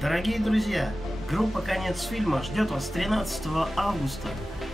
Дорогие друзья, группа «Конец фильма» ждет вас 13 августа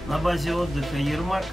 на базе отдыха «Ермак»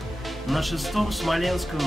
на шестом Смоленском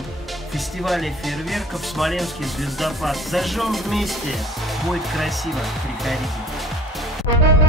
фестивале фейерверков «Смоленский звездопад». Зажжем вместе, будет красиво, приходите.